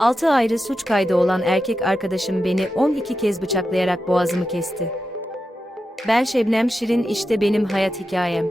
6 ayrı suç kaydı olan erkek arkadaşım beni 12 kez bıçaklayarak boğazımı kesti. Ben Şebnem Şirin işte benim hayat hikayem.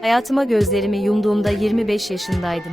Hayatıma gözlerimi yumduğumda 25 yaşındaydım.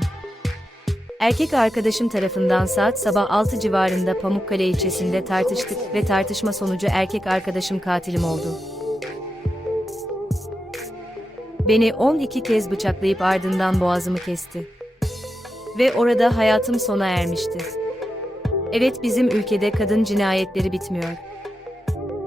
Erkek arkadaşım tarafından saat sabah 6 civarında Pamukkale ilçesinde tartıştık ve tartışma sonucu erkek arkadaşım katilim oldu. Beni 12 kez bıçaklayıp ardından boğazımı kesti. Ve orada hayatım sona ermişti. Evet bizim ülkede kadın cinayetleri bitmiyor.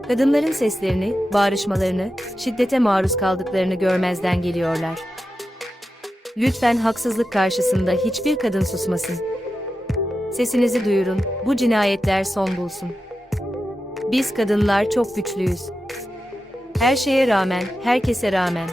Kadınların seslerini, bağrışmalarını, şiddete maruz kaldıklarını görmezden geliyorlar. Lütfen haksızlık karşısında hiçbir kadın susmasın. Sesinizi duyurun, bu cinayetler son bulsun. Biz kadınlar çok güçlüyüz. Her şeye rağmen, herkese rağmen.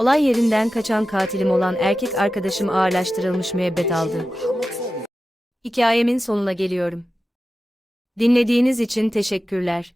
Olay yerinden kaçan katilim olan erkek arkadaşım ağırlaştırılmış müebbet aldı. Hikayemin sonuna geliyorum. Dinlediğiniz için teşekkürler.